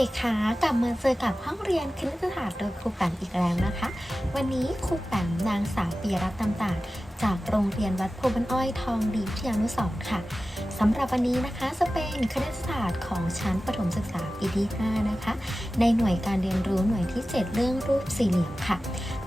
ด็กๆคะกลับมาเจอกับห้องเรียนคณิตศาสตร์โดยครูแปมอีกแล้วนะคะ วันนี้ครูแปมนางสาวปียรัตน์ตำตาดจากโรงเรียนวัดโพบันอ้อยทองดีวิทยานุสรค่ะสำหรับวันนี้นะคะจะเป็นคณิตศาสตร์ของชั้นประถมศึกษาปีที่ 5 นะคะ ในหน่วยการเรียนรู้หน่วยที่ 7 เรื่องรูปสี่เหลี่ยมค่ะ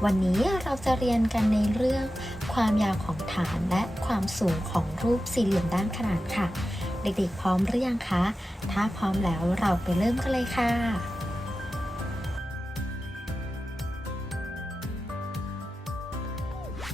วันนี้เราจะเรียนกันในเรื่องความยาวของฐานและความสูงของรูปสี่เหลี่ยมด้านขนาดค่ะ เด็กๆ พร้อมหรือยังคะ ถ้าพร้อมแล้วเราไปเริ่มกันเลยค่ะ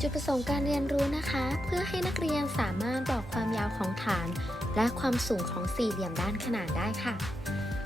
จุดประสงค์การเรียนรู้นะคะ เพื่อให้นักเรียนสามารถบอกความยาวของฐาน และความสูงของสี่เหลี่ยมด้านขนานได้ค่ะ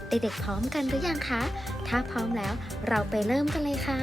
เด็กๆ พร้อมกันหรือยังคะ ถ้าพร้อมแล้วเราไปเริ่มกันเลยค่ะ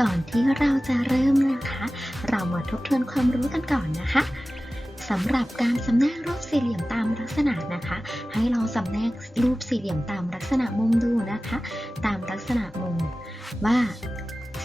ก่อนที่เราจะเริ่มนะคะ เรามาทบทวนความรู้กันก่อนนะคะสำหรับการสำแนกรูปสี่เหลี่ยมตามลักษณะนะคะ ให้เราสำแนกรูปสี่เหลี่ยมตามลักษณะมุมดูนะคะ ตามลักษณะมุมว่า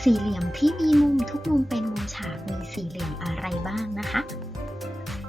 สี่เหลี่ยมที่มีมุมทุกมุมเป็นมุมฉากมีสี่เหลี่ยมอะไรบ้างนะคะ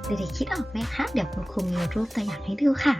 เด็กๆคิดออกไหมคะ เดี๋ยวคุณครูมีรูปตัวอย่างให้ดูค่ะ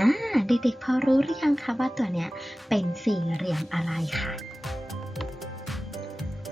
อ่าเด็กๆพอรู้หรือยังคะว่าตัวเนี้ยเป็นสี่เหลี่ยมอะไรค่ะ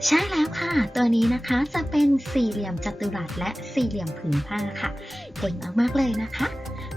ใช่แล้วค่ะ ตัวนี้นะคะจะเป็นสี่เหลี่ยมจัตุรัสและสี่เหลี่ยมผืนผ้าค่ะ เก่งมากๆเลยนะคะ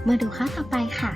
มาดูข้อต่อไปค่ะ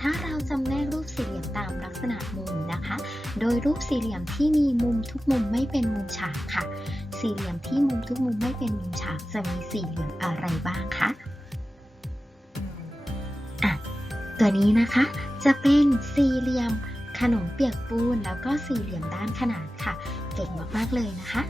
ถ้าเราจำแนกรูปสี่เหลี่ยมตามลักษณะมุมนะคะ โดยรูปสี่เหลี่ยมที่มีมุมทุกมุมไม่เป็นมุมฉากค่ะ สี่เหลี่ยมที่มุมทุกมุมไม่เป็นมุมฉากจะมีสี่เหลี่ยมอะไรบ้างคะอะตัวนี้นะคะจะเป็นสี่เหลี่ยมขนมเปียกปูนแล้วก็สี่เหลี่ยมด้านขนานค่ะ เก่งมากๆเลยนะคะ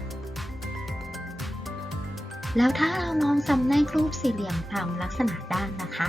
แล้วถ้าเราลองจำแนกรูปสี่เหลี่ยมตามลักษณะด้านนะคะ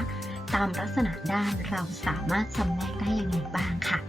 ตามลักษณะด้านเราสามารถจำแนกได้ยังไงบ้างค่ะ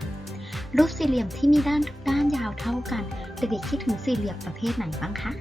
รูปสี่เหลี่ยมที่มีด้านทุกด้านยาวเท่ากันเด็กๆคิดถึงสี่เหลี่ยมประเภทไหนบ้างคะ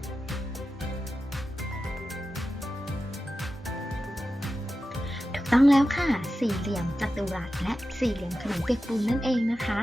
ถูกต้องแล้วค่ะ สี่เหลี่ยมจัตุรัสและสี่เหลี่ยมขนมเปียกปูนนั่นเองนะคะ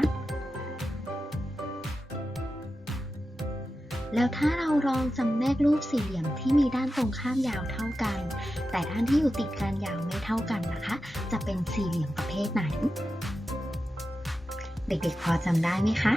แล้วถ้าเราลองจำแนกรูปสี่เหลี่ยมที่มีด้านตรงข้ามยาวเท่ากัน แต่ด้านที่อยู่ติดกันยาวไม่เท่ากันนะคะ จะเป็นสี่เหลี่ยมประเภทไหน เด็กๆพอจำได้ไหมคะ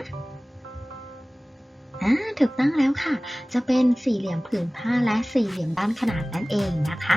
อ่าถูกต้องแล้วค่ะ จะเป็นสี่เหลี่ยมผืนผ้าและสี่เหลี่ยมด้านขนานนั่นเองนะคะ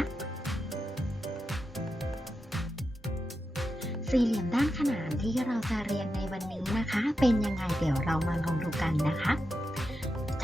สี่เหลี่ยมด้านขนานที่เราจะเรียนในวันนี้นะคะ เป็นยังไงเดี๋ยวเรามาลองดูกันนะคะ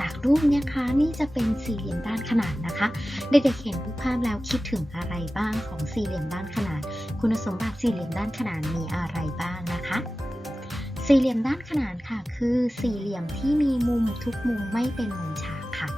จากรูปเนี้คะ นี่จะเป็นสี่เหลี่ยมด้านขนานนะคะเด็กๆเห็นรูปภาพแล้วคิดถึงอะไรบ้างของสี่เหลี่ยมด้านขนานคุณสมบัติสี่เหลี่ยมด้านขนานมีอะไรบ้างนะคะ สี่เหลี่ยมด้านขนานค่ะ คือสี่เหลี่ยมที่มีมุมทุกมุมไม่เป็นมุมฉากค่ะ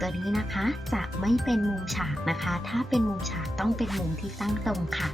ตัวนี้นะคะจะไม่เป็นมุมฉากนะคะ ถ้าเป็นมุมฉากต้องเป็นมุมที่ตั้งตรงค่ะ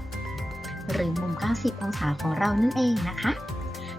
หรือมุม 90 องศาของเรานั่นเองนะคะ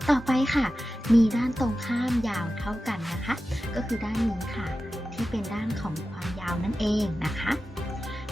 ต่อไปค่ะ มีด้านตรงข้ามยาวเท่ากันนะคะ ก็คือด้านนี้ค่ะ ที่เป็นด้านของความยาวนั่นเองนะคะ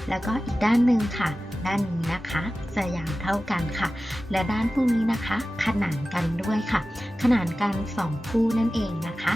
แล้วก็อีกด้านหนึ่งค่ะ ด้านนี้นะคะ จะยาวเท่ากันค่ะ และด้านพวกนี้นะคะ ขนานกันด้วยค่ะ ขนานกันสองคู่นั่นเองนะคะ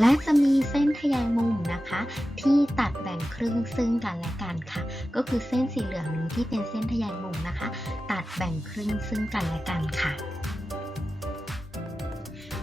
และจะมีเส้นทแยงมุมนะคะ ที่ตัดแบ่งครึ่งซึ่งกันและกันค่ะ ก็คือเส้นสีเหลืองนี้ที่เป็นเส้นทแยงมุมนะคะ ตัดแบ่งครึ่งซึ่งกันและกันค่ะ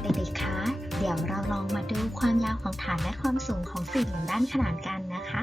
เด็กๆคะเดี๋ยวเราลองมาดูความยาวของฐานและความสูงของสี่เหลี่ยมด้านขนานกันนะคะ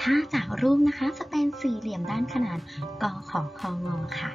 ถ้าจากรูปนะคะจะเป็นสี่เหลี่ยมด้านขนานกขอคองอค่ะ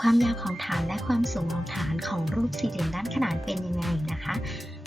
ความยาวของฐานและความสูงของฐานของรูปสี่เหลี่ยมด้านขนานเป็นยังไงนะคะ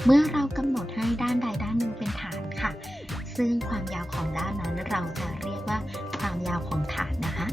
เมื่อเรากำหนดให้ด้านใดด้านหนึ่งเป็นฐานค่ะ ซึ่งความยาวของด้านนั้นเราจะเรียกว่าความยาวของฐานนะคะ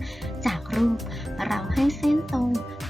จากรูปเราให้เส้นตรง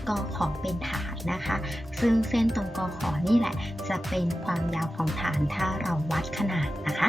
กขอเป็นฐาน นะคะ ซึ่งเส้นตรงกอขอนี่แหละ จะเป็นความยาวของฐานถ้าเราวัดขนาดนะคะ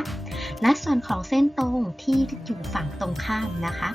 และส่วนของเส้นตรงที่อยู่ฝั่งตรงข้ามนะคะ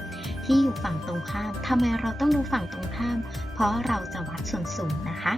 ที่อยู่ฝั่งตรงข้ามทำไมเราต้องดูฝั่งตรงข้าม เพราะเราจะวัดส่วนสูงนะคะ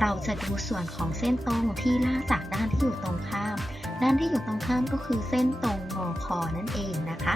เราจะดูส่วนของเส้นตรงที่ลากจากด้านที่อยู่ตรงข้าม ด้านที่อยู่ตรงข้ามก็คือเส้นตรงงอคอนั่นเองนะคะ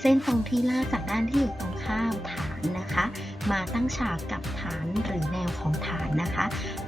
เส้นตรงที่ลากจากด้านที่อยู่ตรงข้ามฐานนะ คะ มาตั้งฉากกับฐานหรือแนวของฐานนะคะ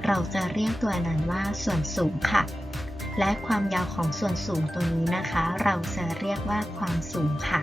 เราจะเรียกตัวนั้นว่าส่วนสูงค่ะ และความยาวของส่วนสูงตัวนี้นะคะ เราจะเรียกว่าความสูงค่ะ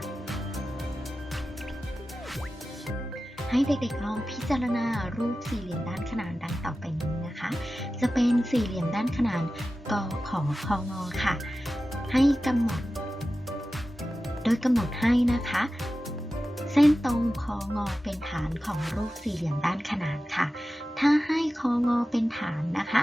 ให้เด็กๆลองพิจารณารูปสี่เหลี่ยมด้านขนานดังต่อไปนี้นะคะ จะเป็นสี่เหลี่ยมด้านขนานกขอคองอค่ะ ให้กำหนด โดยกำหนดให้นะคะ เส้นตรงคองอเป็นฐานของรูปสี่เหลี่ยมด้านขนานค่ะ ถ้าให้คองอเป็นฐานนะคะ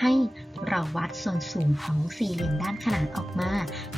ให้เราวัดส่วนสูงของสี่เหลี่ยมด้านขนานออกมา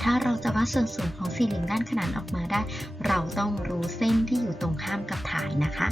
ถ้าเราจะวัดส่วนสูงของสี่เหลี่ยมด้านขนานออกมาได้ เราต้องรู้เส้นที่อยู่ตรงข้ามกับฐานนะคะ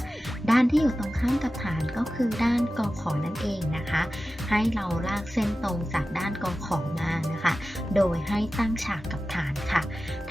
ด้านที่อยู่ตรงข้ามกับฐานก็คือด้านกอขอนั่นเองนะคะ ให้เราลากเส้นตรงจากด้านกอขอมานะคะ โดยให้ตั้งฉากกับฐานค่ะ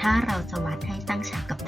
ถ้าเราจะวัดให้ตั้งฉากกับ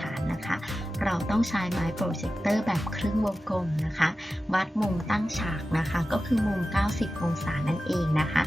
เราต้องใช้ไม้โปรเจคเตอร์แบบครึ่งวงกลมนะคะ วัดมุมตั้งฉากนะคะ ก็คือมุม 90 องศานั่นเองนะคะ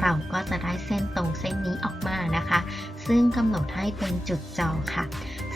เราก็จะได้เส้นตรงเส้นนี้ออกมานะคะ ซึ่งกำหนดให้เป็นจุดจอค่ะ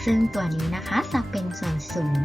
ซึ่งตัวนี้นะคะจะเป็นส่วนสูง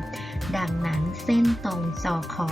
ดังนั้นเส้นตรงจอคอ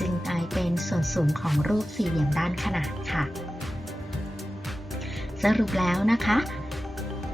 จึงกลายเป็นส่วนสูงของรูปสี่เหลี่ยมด้านขนานค่ะ สรุปแล้วนะคะ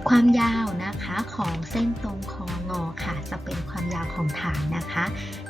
ความยาวนะคะของเส้นตรงคองอค่ะ จะเป็นความยาวของฐานนะคะ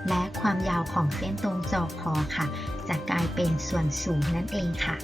และความยาวของเส้นตรงจอคอค่ะ จะกลายเป็นส่วนสูงนั่นเองค่ะ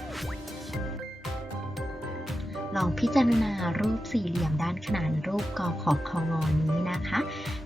ลองพิจารณารูปสี่เหลี่ยมด้านขนานรูปกอขอคองอนี้นะคะ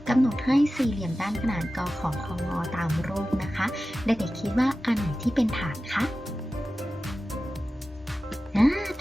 กำหนดให้สี่เหลี่ยมด้านขนานกอขอคองอตามรูปนะคะเด็กๆคิดว่าอันไหนที่เป็นฐานคะ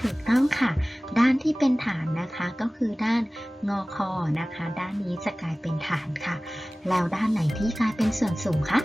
ถูกต้องค่ะ ด้านที่เป็นฐานนะคะก็คือด้านงอคอนะคะ ด้านนี้จะกลายเป็นฐานค่ะ แล้วด้านไหนที่กลายเป็นส่วนสูงคะ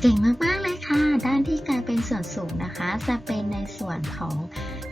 เก่งมากๆเลยค่ะ ด้านที่กลายเป็นส่วนสูงนะคะ จะเป็นในส่วนของ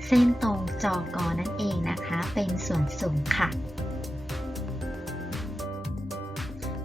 เส้นตรงจอกอนั่นเองนะคะ เป็นส่วนสูงค่ะ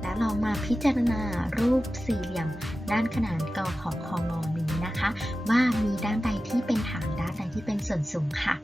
แล้วลองมาพิจารณารูปสี่เหลี่ยม ด้านขนานกอของคองอนี้นะคะ ว่ามีด้านใดที่เป็นฐานด้านใดที่เป็น ส่วนสูงค่ะ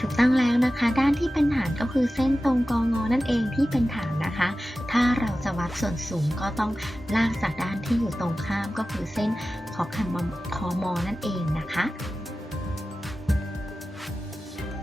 ถูกต้องแล้วนะคะ ด้านที่เป็นฐานก็คือเส้นตรงกองอนั่นเองที่เป็นฐานนะคะ ถ้าเราจะวัดส่วนสูงก็ต้องลากจากด้านที่อยู่ตรงข้ามก็คือเส้นขอขันคอมอนั่นเองนะคะ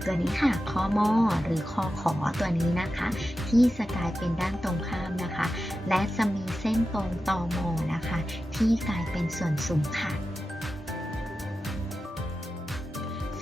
ตัวนี้ค่ะ คอมอหรือคอขอตัวนี้นะคะ ที่จะกลายเป็นด้านตรงข้ามนะคะ และจะมีเส้นตรงตอมอนะคะ ที่กลายเป็นส่วนสูงค่ะ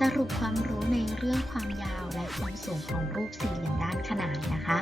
สรุปความรู้ในเรื่องความยาวและความสูงของรูปสี่เหลี่ยมด้านขนานนะคะ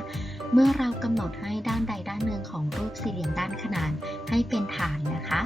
เมื่อเรากำหนดให้ด้านใดด้านหนึ่งของรูปสี่เหลี่ยมด้านขนานให้เป็นฐานนะคะ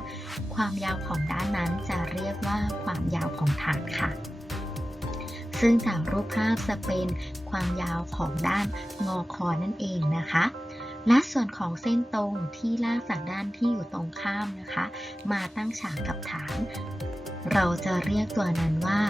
ความยาวของด้านนั้นจะเรียกว่าความยาวของฐานค่ะ ซึ่งจากรูปภาพจะเป็นความยาวของด้านงอคอนั่นเองนะคะและส่วนของเส้นตรงที่ลากจากด้านที่อยู่ตรงข้ามนะคะ มาตั้งฉากกับฐาน เราจะเรียกตัวนั้นว่า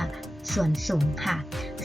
ส่วนสูงค่ะ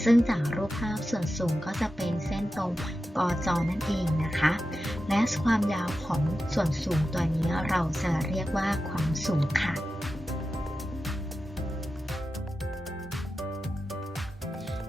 ซึ่งจากรูปภาพส่วนสูงก็จะเป็นเส้นตรงกอจอนั่นเองนะคะ และความยาวของส่วนสูงตัวนี้เราจะเรียกว่าความสูงค่ะ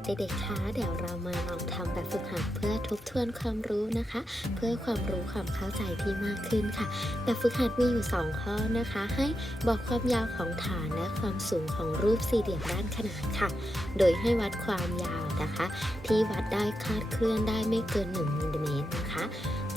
เด็กๆ คะเดี๋ยวเรามาลองทำแบบฝึกหัดเพื่อทบทวนความรู้นะคะ เพื่อความรู้ความเข้าใจที่มากขึ้นค่ะ แบบฝึกหัดมีอยู่ 2 ข้อนะคะ ให้บอกความยาวของฐานและความสูงของรูปสี่เหลี่ยมด้านขนานค่ะ โดยให้วัดความยาวนะคะ ที่วัดได้คลาดเคลื่อนได้ไม่เกิน1มิลลิเมตรนะคะ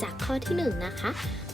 จากข้อที่ 1 นะคะ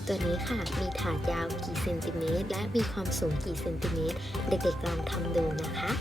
ตัวนี้ค่ะ มีฐานยาวกี่เซนติเมตร และมีความสูงกี่เซนติเมตร เด็กๆลองทำดูนะคะ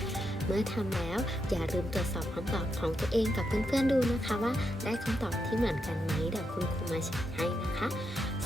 เมื่อทำแล้วอย่าลืมตรวจสอบคำตอบของตัวเองกับเพื่อนๆดูนะคะว่า ได้คำตอบที่เหมือนกันไหมเดี๋ยวคุณครูมาแชร์ให้นะคะ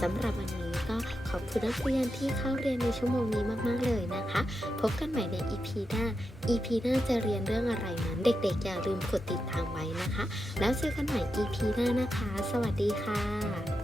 สำหรับวันนี้ก็ขอบคุณนักเรียนที่เข้าเรียนในชั่วโมงนี้มากๆเลยนะคะ พบกันใหม่ใน EP หน้า EP หน้าจะเรียนเรื่องอะไรนั้น เด็กๆ อย่าลืมกดติดตามไว้นะคะ แล้วเจอกันใหม่ EP หน้านะคะ สวัสดีค่ะ